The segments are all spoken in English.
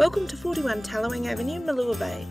Welcome to 41 Tallawang Avenue, Malua Bay.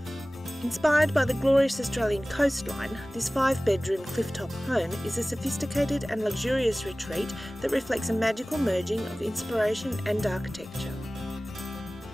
Inspired by the glorious Australian coastline, this five bedroom clifftop home is a sophisticated and luxurious retreat that reflects a magical merging of inspiration and architecture.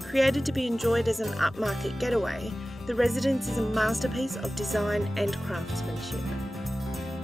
Created to be enjoyed as an upmarket getaway, the residence is a masterpiece of design and craftsmanship.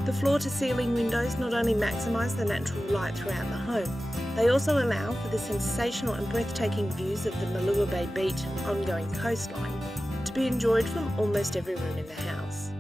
The floor to ceiling windows not only maximise the natural light throughout the home, they also allow for the sensational and breathtaking views of the Malua Bay beach and ongoing coastline to be enjoyed from almost every room in the house.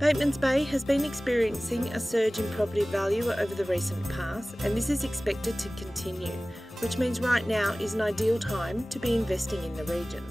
Bateman's Bay has been experiencing a surge in property value over the recent past, and this is expected to continue, which means right now is an ideal time to be investing in the region.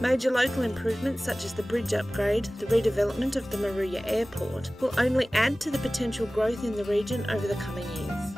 Major local improvements such as the bridge upgrade, the redevelopment of the Moruya Airport, will only add to the potential growth in the region over the coming years.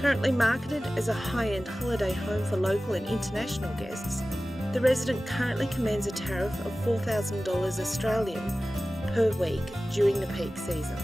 Currently marketed as a high end holiday home for local and international guests, the resident currently commands a tariff of $4,000 Australian per week during the peak season.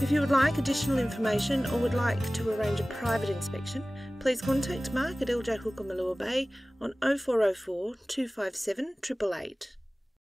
If you would like additional information or would like to arrange a private inspection, please contact Mark at LJ Hooker Malua Bay on 0404 257 888.